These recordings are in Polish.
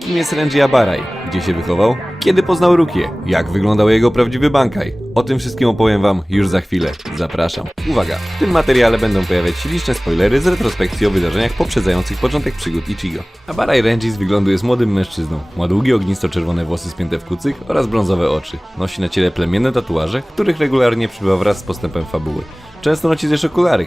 Kim jest Renji Abaraj? Gdzie się wychował? Kiedy poznał Rukię? Jak wyglądał jego prawdziwy bankaj? O tym wszystkim opowiem wam już za chwilę. Zapraszam. Uwaga! W tym materiale będą pojawiać się liczne spoilery z retrospekcji o wydarzeniach poprzedzających początek przygód Ichigo. Abaraj Renji z wyglądu jest młodym mężczyzną. Ma długie ognisto-czerwone włosy spięte w kucyk oraz brązowe oczy. Nosi na ciele plemienne tatuaże, których regularnie przybywa wraz z postępem fabuły. Często nosi też okulary,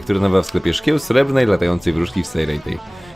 które nabywa w sklepie szkieł srebrnej latającej wróżki w Seirei.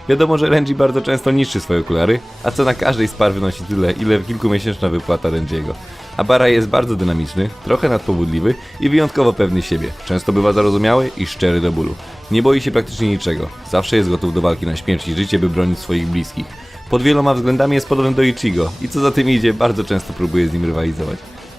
Wiadomo, że Renji bardzo często niszczy swoje okulary, a cena każdej z par wynosi tyle, ile kilkumiesięczna wypłata Renjiego. Abara jest bardzo dynamiczny, trochę nadpobudliwy i wyjątkowo pewny siebie. Często bywa zarozumiały i szczery do bólu. Nie boi się praktycznie niczego. Zawsze jest gotów do walki na śmierć i życie, by bronić swoich bliskich. Pod wieloma względami jest podobny do Ichigo i co za tym idzie, bardzo często próbuje z nim rywalizować.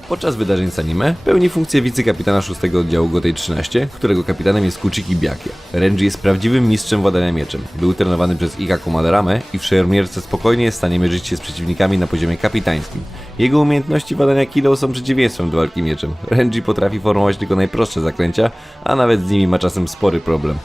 Podczas wydarzeń z anime pełni funkcję wicekapitana 6 oddziału Gotei 13, którego kapitanem jest Kuchiki Byakuya. Renji jest prawdziwym mistrzem władania mieczem. Był trenowany przez Ikaku Madarame i w szermierce spokojnie jest w stanie mierzyć się z przeciwnikami na poziomie kapitańskim. Jego umiejętności władania kido są przeciwieństwem do walki mieczem. Renji potrafi formować tylko najprostsze zaklęcia, a nawet z nimi ma czasem spory problem.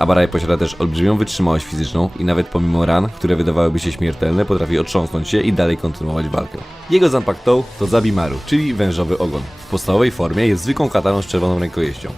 Abaraj posiada też olbrzymią wytrzymałość fizyczną i nawet pomimo ran, które wydawałyby się śmiertelne, potrafi otrząsnąć się i dalej kontynuować walkę. Jego Zanpakutou to Zabimaru, czyli wężowy ogon. W podstawowej formie jest zwykłą kataną z czerwoną rękojeścią.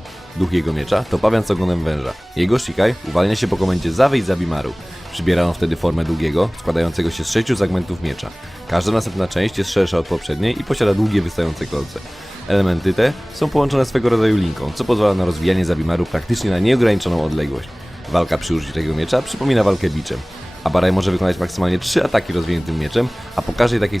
Duch jego miecza to pawian z ogonem węża. Jego Shikai uwalnia się po komendzie Zawej Zabimaru. Przybiera on wtedy formę długiego, składającego się z sześciu segmentów miecza. Każda następna część jest szersza od poprzedniej i posiada długie wystające kolce. Elementy te są połączone swego rodzaju linką, co pozwala na rozwijanie Zabimaru praktycznie na nieograniczoną odległość. Walka przy użyciu tego miecza przypomina walkę biczem. Abaraj może wykonać maksymalnie 3 ataki rozwiniętym mieczem, a po każdej takiej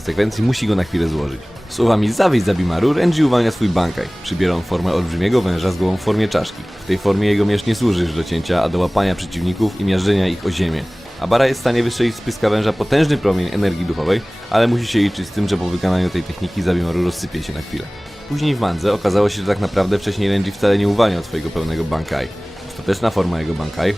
sekwencji musi go na chwilę złożyć. Słowami zawyjść Zabimaru, Renji uwalnia swój bankaj. Przybiera on formę olbrzymiego węża z głową w formie czaszki. W tej formie jego miecz nie służy już do cięcia, a do łapania przeciwników i miażdżenia ich o ziemię. Abara jest w stanie wystrzelić z pyska węża potężny promień energii duchowej, ale musi się liczyć z tym, że po wykonaniu tej techniki Zabimaru rozsypie się na chwilę. Później w mandze okazało się, że tak naprawdę wcześniej Renji wcale nie uwalniał swojego pełnego bankai. Ostateczna forma jego bankai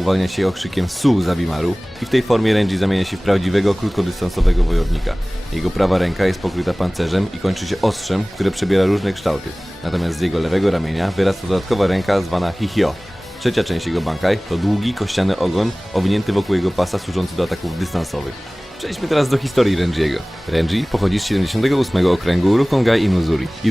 uwalnia się okrzykiem Su Zabimaru i w tej formie Renji zamienia się w prawdziwego krótkodystansowego wojownika. Jego prawa ręka jest pokryta pancerzem i kończy się ostrzem, które przebiera różne kształty. Natomiast z jego lewego ramienia wyrasta dodatkowa ręka zwana Hihyo. Trzecia część jego bankai to długi, kościany ogon owinięty wokół jego pasa służący do ataków dystansowych. Przejdźmy teraz do historii Renjiego. Renji pochodzi z 78 okręgu Rukongai Inuzuri i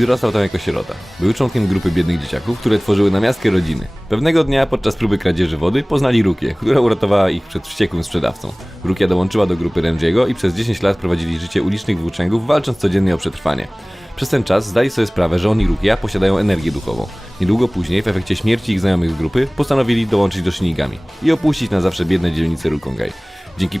dorastał tam jako sierota. Był członkiem grupy biednych dzieciaków, które tworzyły namiastkę rodziny. Pewnego dnia podczas próby kradzieży wody poznali Rukię, która uratowała ich przed wściekłym sprzedawcą. Rukia dołączyła do grupy Renjiego i przez 10 lat prowadzili życie ulicznych włóczęgów, walcząc codziennie o przetrwanie. Przez ten czas zdali sobie sprawę, że on i Rukia posiadają energię duchową. Niedługo później, w efekcie śmierci ich znajomych z grupy, postanowili dołączyć do Shinigami i opuścić na zawsze biedne dzielnice Rukongai. Dzięki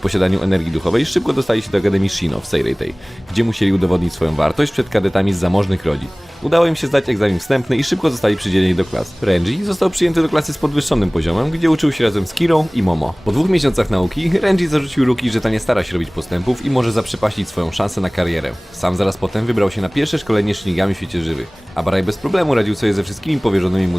posiadaniu energii duchowej szybko dostali się do Akademii Shino w Seireitei, gdzie musieli udowodnić swoją wartość przed kadetami z zamożnych rodzin. Udało im się zdać egzamin wstępny i szybko zostali przydzieleni do klas. Renji został przyjęty do klasy z podwyższonym poziomem, gdzie uczył się razem z Kirą i Momo. Po dwóch miesiącach nauki Renji zarzucił Ruki, że ta nie stara się robić postępów i może zaprzepaścić swoją szansę na karierę. Sam zaraz potem wybrał się na pierwsze szkolenie Shinigami w świecie żywych. Abaraj bez problemu radził sobie ze wszystkimi powierzonymi mu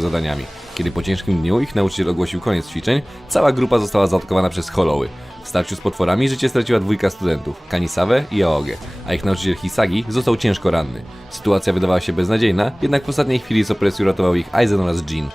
zadaniami. Kiedy po ciężkim dniu ich nauczyciel ogłosił koniec ćwiczeń, cała grupa została zaatakowana przez Holoły. W starciu z potworami życie straciła dwójka studentów, Kanisawe i Aoge, a ich nauczyciel Hisagi został ciężko ranny. Sytuacja wydawała się beznadziejna, jednak w ostatniej chwili z opresji uratował ich Aizen oraz Jin.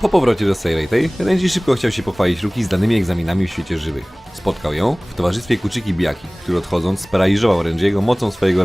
Po powrocie do Seireitei, Renji szybko chciał się pochwalić Ruki z danymi egzaminami w świecie żywych. Spotkał ją w towarzystwie Kuchiki Biaki, który odchodząc sparaliżował Renjiego mocą swojego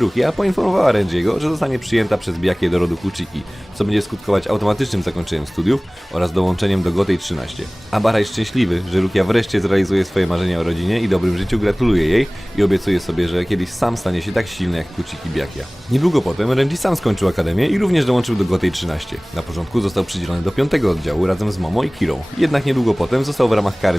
Reiatsu. Rukia poinformowała Renjiego, że zostanie przyjęta przez Biakie do rodu Kuchiki, co będzie skutkować automatycznym zakończeniem studiów oraz dołączeniem do Gotei 13. Abaraj szczęśliwy, że Rukia wreszcie zrealizuje swoje marzenia o rodzinie i dobrym życiu, gratuluje jej i obiecuje sobie, że kiedyś sam stanie się tak silny jak Kuchiki Biakia. Niedługo potem Renji sam skończył akademię i również dołączył do Gotei 13. Na początku został przydzielony do 5 oddziału razem z Momo i Kirą. Jednak niedługo potem został w ramach kary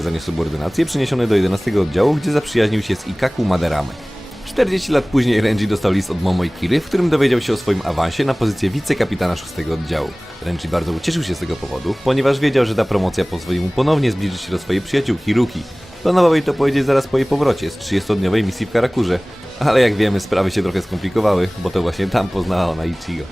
za niesubordynację przeniesiony do 11 oddziału, gdzie zaprzyjaźnił się z Ikaku Madarame. 40 lat później Renji dostał list od Momo i Kiry, w którym dowiedział się o swoim awansie na pozycję wicekapitana 6 oddziału. Renji bardzo ucieszył się z tego powodu, ponieważ wiedział, że ta promocja pozwoli mu ponownie zbliżyć się do swojej przyjaciółki Ruki. Planował jej to powiedzieć zaraz po jej powrocie z 30-dniowej misji w Karakurze, ale jak wiemy sprawy się trochę skomplikowały, bo to właśnie tam poznała ona Ichigo.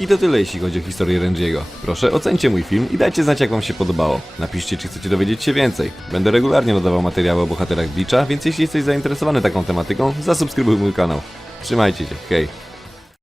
I to tyle jeśli chodzi o historię Renjiego. Proszę ocencie mój film i dajcie znać jak wam się podobało. Napiszcie czy chcecie dowiedzieć się więcej. Będę regularnie nadawał materiały o bohaterach Bleacha, więc jeśli jesteś zainteresowany taką tematyką, zasubskrybuj mój kanał. Trzymajcie się, hej!